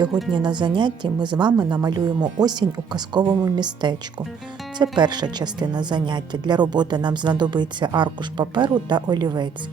Сьогодні на занятті ми з вами намалюємо осінь у казковому містечку. Це перша частина заняття. Для роботи нам знадобиться аркуш паперу та олівець.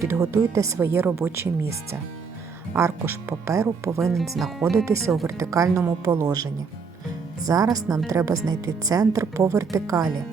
Підготуйте своє робоче місце. Аркуш паперу повинен знаходитися у вертикальному положенні. Зараз нам треба знайти центр по вертикалі.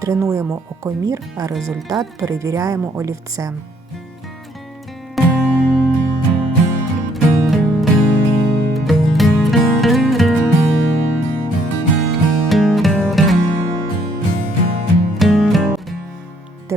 Тренуємо окомір, а результат перевіряємо олівцем.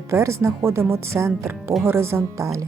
Тепер знаходимо центр по горизонталі.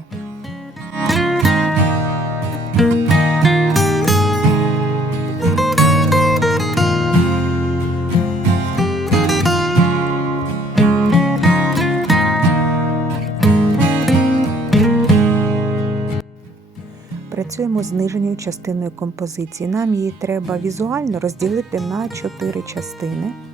Працюємо з частиною композиції. Нам її треба візуально розділити на 4 частини.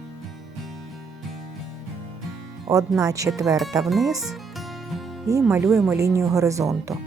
Одна четверта вниз і малюємо лінію горизонту.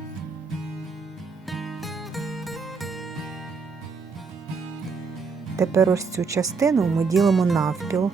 Тепер ось цю частину ми ділимо навпіл.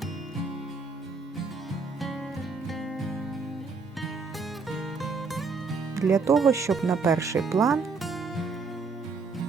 Для того, щоб на перший план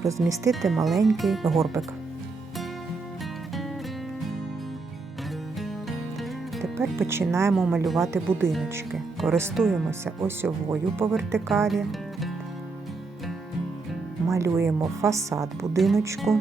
розмістити маленький горбик. Тепер починаємо малювати будиночки. Користуємося осьовою по вертикалі, малюємо фасад будиночку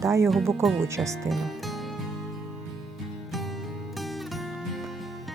та його бокову частину.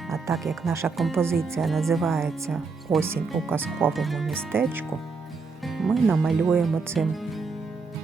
А так як наша композиція називається Осінь у казковому містечку, ми намалюємо цим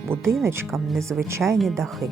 будиночкам незвичайні дахи.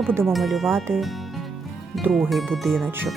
Тепер будемо малювати другий будиночок.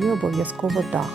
І обов'язково дах.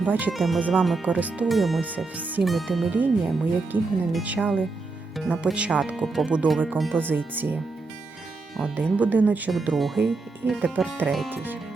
Бачите, ми з вами користуємося всіми тими лініями, які ми намічали на початку побудови композиції. Один будиночок, другий і тепер третій.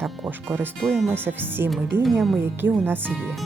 Також користуємося всіми лініями, які у нас є.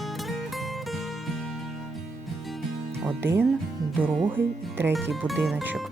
Один, другий і третій будиночок.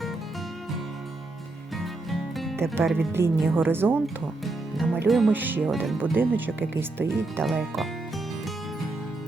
Тепер від лінії горизонту намалюємо ще один будиночок, який стоїть далеко.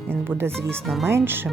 Він буде, звісно, меншим.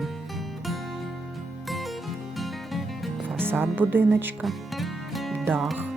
Фасад будиночка, дах.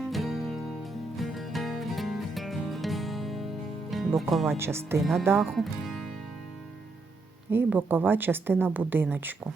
Бокова частина даху і бокова частина будиночку.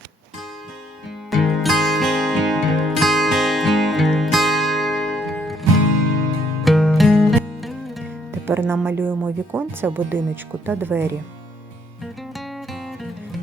Тепер намалюємо віконця будиночку та двері.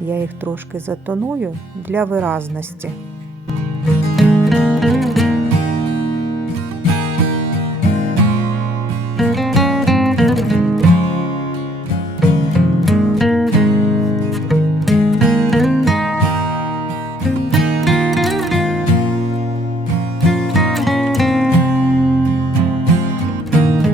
Я їх трошки затоную для виразності.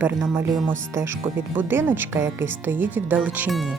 Тепер намалюємо стежку від будиночка, який стоїть вдалечині.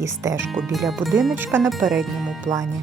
І стежку біля будиночка на передньому плані.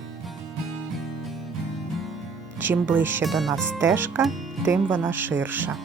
Чим ближче до нас стежка, тим вона ширша.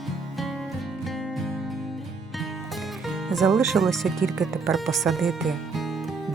Залишилося тільки тепер посадити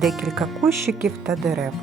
декілька кущиків та дерев.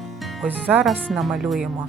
Ось зараз намалюємо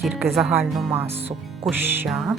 тільки загальну масу куща,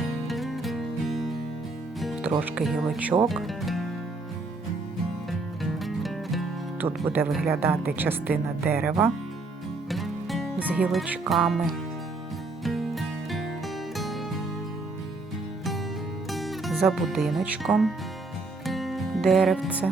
трошки гілочок. Тут буде виглядати частина дерева з гілочками. За будиночком деревце.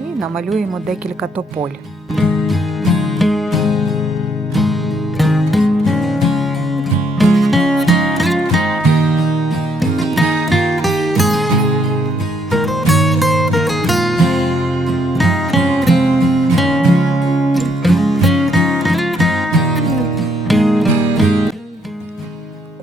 І намалюємо декілька тополь.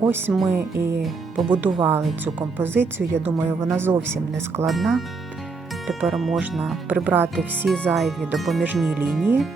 Ось ми і побудували цю композицію. Я думаю, вона зовсім не складна. Тепер можна прибрати всі зайві допоміжні лінії.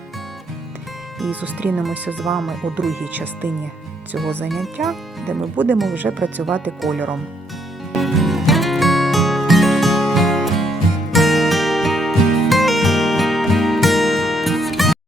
І зустрінемося з вами у другій частині цього заняття, де ми будемо вже працювати кольором.